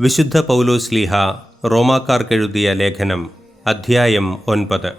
വിശുദ്ധ പൗലോസ്ലീഹ റോമാക്കാർക്കെഴുതിയ ലേഖനം അധ്യായം ഒൻപത്.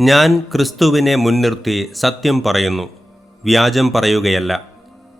ഞാൻ ക്രിസ്തുവിനെ മുൻനിർത്തി സത്യം പറയുന്നു വ്യാജം പറയുകയല്ല.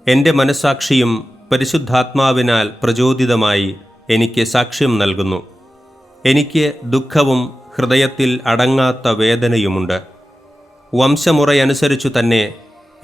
എന്റെ മനസാക്ഷിയും പരിശുദ്ധാത്മാവിനാൽ പ്രചോദിതമായി എനിക്ക് സാക്ഷ്യം നൽകുന്നു. എനിക്ക് ദുഃഖവും ഹൃദയത്തിൽ അടങ്ങാത്ത വേദനയുമുണ്ട്. വംശമുറയനുസരിച്ചു തന്നെ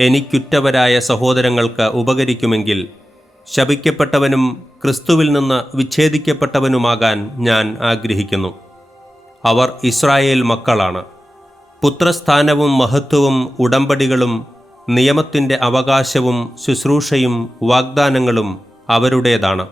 എനിക്കുറ്റവരായ സഹോദരങ്ങൾക്ക് ഉപകരിക്കുമെങ്കിൽ ശപിക്കപ്പെട്ടവനും ക്രിസ്തുവിൽ നിന്ന് വിച്ഛേദിക്കപ്പെട്ടവനുമാകാൻ ഞാൻ ആഗ്രഹിക്കുന്നു. അവർ ഇസ്രായേൽ മക്കളാണ്. പുത്രസ്ഥാനവും മഹത്വവും ഉടമ്പടികളും നിയമത്തിന്റെ അവകാശവും ശുശ്രൂഷയും വാഗ്ദാനങ്ങളും അവരുടേതാണ്.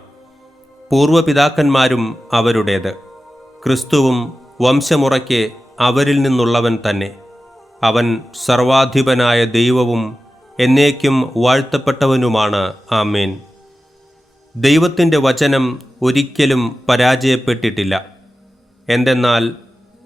പൂർവപിതാക്കന്മാരും അവരുടേത്. ക്രിസ്തുവും വംശമുറയ്ക്ക് അവരിൽ നിന്നുള്ളവൻ തന്നെ. അവൻ സർവാധിപനായ ദൈവവും എന്നേക്കും വാഴ്ത്തപ്പെട്ടവനുമാണ്. ആമേൻ. ദൈവത്തിന്റെ വചനം ഒരിക്കലും പരാജയപ്പെട്ടിട്ടില്ല. എന്തെന്നാൽ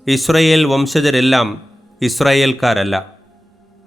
ഇസ്രയേൽ വംശജരെല്ലാം ഇസ്രയേൽക്കാരല്ല.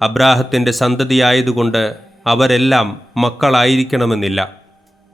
അബ്രാഹത്തിന്റെ സന്തതിയായതുകൊണ്ട് അവരെല്ലാം മക്കളായിരിക്കണമെന്നില്ല.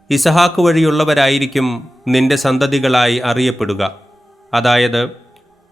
ഇസഹാക്ക് വഴിയുള്ളവരായിരിക്കും നിന്റെ സന്തതികളായി അറിയപ്പെടുക. അതായത്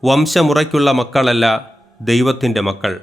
വംശമുറയ്ക്കുള്ള മക്കളല്ല ദൈവത്തിന്റെ മക്കൾ.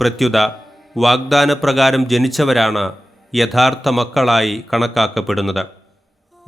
പ്രത്യുത വാഗ്ദാനപ്രകാരം ജനിച്ചവരാണ് യഥാർത്ഥ മക്കളായി കണക്കാക്കപ്പെടുന്നത്.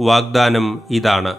വാഗ്ദാനം ഇതാണ്.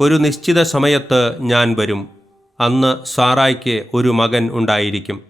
ഒരു നിശ്ചിത സമയത്ത് ഞാൻ വരും. അന്ന് സാറായ്ക്ക് ഒരു മകൻ ഉണ്ടായിരിക്കും.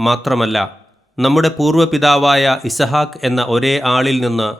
മാത്രമല്ല നമ്മുടെ പൂർവപിതാവായ ഇസഹാക്ക് എന്ന ഒരേ ആളിൽ നിന്ന്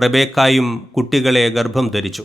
റബേക്കായും കുട്ടികളെ ഗർഭം ധരിച്ചു.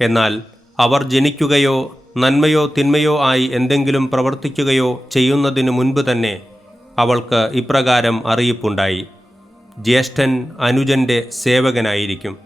എന്നാൽ അവർ ജനിക്കുകയോ നന്മയോ തിന്മയോ ആയി എന്തെങ്കിലും പ്രവർത്തിക്കുകയോ ചെയ്യുന്നതിനു മുൻപ് തന്നെ അവൾക്ക് ഇപ്രകാരം അറിയിപ്പുണ്ടായി. ജ്യേഷ്ഠൻ അനുജന്റെ സേവകനായിരിക്കും.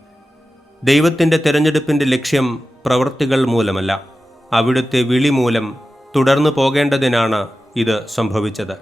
ദൈവത്തിന്റെ തിരഞ്ഞെടുപ്പിന്റെ ലക്ഷ്യം പ്രവൃത്തികൾ മൂലമല്ല. അവിടുത്തെ വിളി മൂലം തുടർന്നു പോകേണ്ടതിനാണ് ഇത് സംഭവിച്ചത്.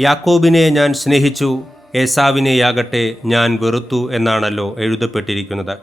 യാക്കോബിനെ ഞാൻ സ്നേഹിച്ചു ഏസാവിനെയാകട്ടെ ഞാൻ വെറുത്തു എന്നാണല്ലോ എഴുതപ്പെട്ടിരിക്കുന്നത്.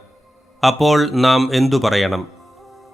അപ്പോൾ നാം എന്തു പറയണം?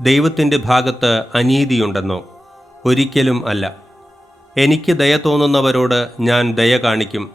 ദൈവത്തിന്റെ ഭാഗത്ത് അനീതിയുണ്ടെന്നോ? ഒരിക്കലും അല്ല. എനിക്ക് ദയ തോന്നുന്നവരോട് ഞാൻ ദയ കാണിക്കും.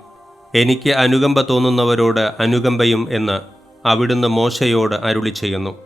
എനിക്ക് അനുകമ്പ തോന്നുന്നവരോട് അനുകമ്പയും എന്ന് അവിടുന്ന് മോശയോട് അരുളി ചെയ്യുന്നു.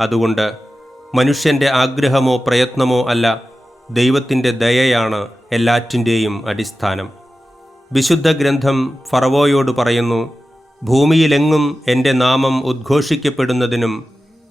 അതുകൊണ്ട് മനുഷ്യന്റെ ആഗ്രഹമോ പ്രയത്നമോ അല്ല ദൈവത്തിന്റെ ദയയാണ് എല്ലാറ്റിന്റെയും അടിസ്ഥാനം. വിശുദ്ധ ഗ്രന്ഥം ഫറവോയോട് പറയുന്നു ഭൂമിയിലെങ്ങും എന്റെ നാമം ഉദ്ഘോഷിക്കപ്പെടുന്നതിനും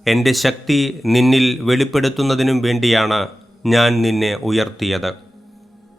എന്റെ ശക്തി നിന്നിൽ വെളിപ്പെടുത്തുന്നതിനും വേണ്ടിയാണ് ഞാൻ നിന്നെ ഉയർത്തിയത്.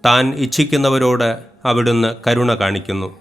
താൻ ഇച്ഛിക്കുന്നവരോട് അവിടുന്ന് കരുണ കാണിക്കുന്നു.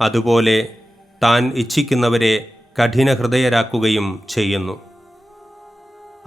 അതുപോലെ താൻ ഇച്ഛിക്കുന്നവരെ കഠിനഹൃദയരാക്കുകയും ചെയ്യുന്നു.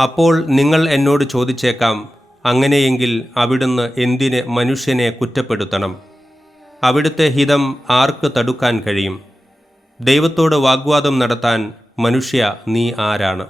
അപ്പോൾ നിങ്ങൾ എന്നോട് ചോദിച്ചേക്കാം അങ്ങനെയെങ്കിൽ അവിടുന്ന് എന്തിന് മനുഷ്യനെ കുറ്റപ്പെടുത്തണം? അവിടുത്തെ ഹിതം ആർക്ക് തടുക്കാൻ കഴിയും? ദൈവത്തോട് വാഗ്വാദം നടത്താൻ മനുഷ്യ നീ ആരാണ്?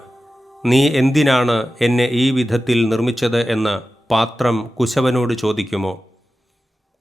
നീ എന്തിനാണ് എന്നെ ഈ വിധത്തിൽ നിർമ്മിച്ചത് എന്ന് പാത്രം കുശവനോട് ചോദിക്കുമോ?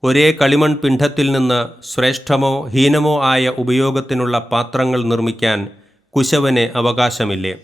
ഒരേ കളിമൺ പിണ്ഡത്തിൽ നിന്ന് ശ്രേഷ്ഠമോ ഹീനമോ ആയ ഉപയോഗത്തിനുള്ള പാത്രങ്ങൾ നിർമ്മിക്കാൻ കുശവന് അവകാശമില്ലേ?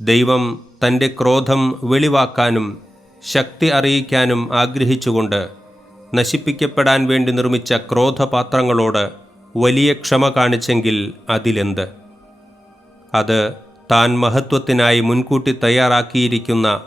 ദൈവം തന്റെ ക്രോധം വെളിവാക്കാനും ശക്തി അറിയിക്കാനും ആഗ്രഹിച്ചുകൊണ്ട് നശിപ്പിക്കപ്പെടാൻ വേണ്ടി നിർമ്മിച്ച ക്രോധപാത്രങ്ങളോട് വലിയ ക്ഷമ കാണിച്ചെങ്കിൽ അതിലെന്ത്? അത് താൻ മഹത്വത്തിനായി മുൻകൂട്ടി തയ്യാറാക്കിയിരിക്കുന്ന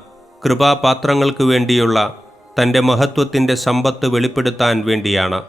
കൃപാപാത്രങ്ങൾക്ക് വേണ്ടിയുള്ള തന്റെ മഹത്വത്തിന്റെ സമ്പത്ത് വെളിപ്പെടുത്താൻ വേണ്ടിയാണ്.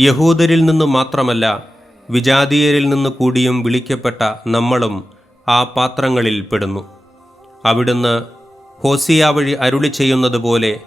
യഹൂദരിൽ നിന്നു മാത്രമല്ല വിജാതീയരിൽ നിന്ന് കൂടിയും വിളിക്കപ്പെട്ട നമ്മളും ആ പാത്രങ്ങളിൽ പെടുന്നു. അവിടുന്ന് ഹോസിയ വഴി അരുളി ചെയ്യുന്നത് പോലെ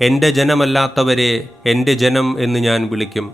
എന്റെ ജനമല്ലാത്തവരെ എന്റെ ജനം എന്ന് ഞാൻ വിളിക്കും.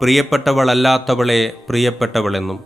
പ്രിയപ്പെട്ടവളല്ലാത്തവളെ പ്രിയപ്പെട്ടവളെന്നും.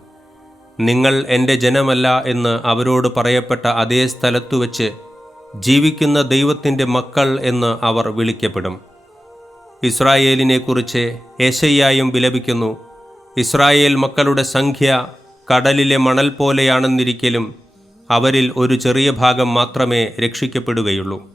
നിങ്ങൾ എന്റെ ജനമല്ല എന്ന് അവരോട് പറയപ്പെട്ട അതേ സ്ഥലത്തു വച്ച് ജീവിക്കുന്ന ദൈവത്തിന്റെ മക്കൾ എന്ന് അവർ വിളിക്കപ്പെടും. ഇസ്രായേലിനെക്കുറിച്ച് ഏശയ്യായും വിലപിക്കുന്നു. ഇസ്രായേൽ മക്കളുടെ സംഖ്യ കടലിലെ മണൽ പോലെയാണെന്നിരിക്കലും അവരിൽ ഒരു ചെറിയ ഭാഗം മാത്രമേ രക്ഷിക്കപ്പെടുകയുള്ളൂ.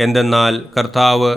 എന്തെന്നാൽ കർത്താവ്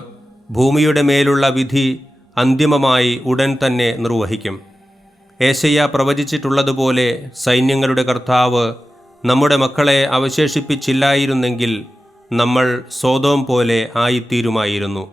ഭൂമിയുടെ മേലുള്ള വിധി അന്തിമമായി ഉടൻ തന്നെ നിർവഹിക്കും. ഏശയ്യ പ്രവചിച്ചിട്ടുള്ളതുപോലെ സൈന്യങ്ങളുടെ കർത്താവ് നമ്മുടെ മക്കളെ അവശേഷിപ്പിച്ചില്ലായിരുന്നെങ്കിൽ നമ്മൾ സ്വതവും പോലെ ആയിത്തീരുമായിരുന്നു.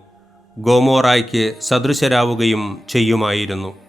ഗോമോറായ്ക്ക് സദൃശരാവുകയും ചെയ്യുമായിരുന്നു.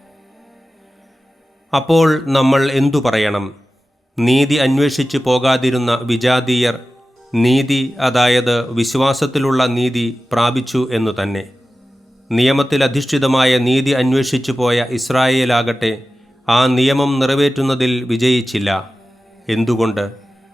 അപ്പോൾ നമ്മൾ എന്തു പറയണം? നീതി അന്വേഷിച്ചു പോകാതിരുന്ന വിജാതീയർ നീതി അതായത് വിശ്വാസത്തിലുള്ള നീതി പ്രാപിച്ചു എന്നു തന്നെ. നിയമത്തിലധിഷ്ഠിതമായ നീതി അന്വേഷിച്ചു പോയ ഇസ്രായേലാകട്ടെ ആ നിയമം നിറവേറ്റുന്നതിൽ വിജയിച്ചില്ല. എന്തുകൊണ്ട്?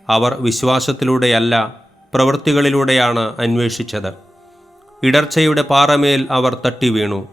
അവർ വിശ്വാസത്തിലൂടെയല്ല പ്രവൃത്തികളിലൂടെയാണ് അന്വേഷിച്ചത്. ഇടർച്ചയുടെ പാറമേൽ അവർ തട്ടി വീണു.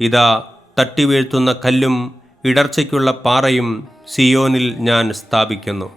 ഇതാ തട്ടി വീഴ്ത്തുന്ന കല്ലും ഇടർച്ചയ്ക്കുള്ള പാറയും സിയോനിൽ ഞാൻ സ്ഥാപിക്കുന്നു.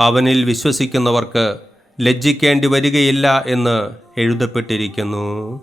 അവനിൽ വിശ്വസിക്കുന്നവർക്ക് ലജ്ജിക്കേണ്ടി വരികയില്ല എന്ന് എഴുതപ്പെട്ടിരിക്കുന്നു.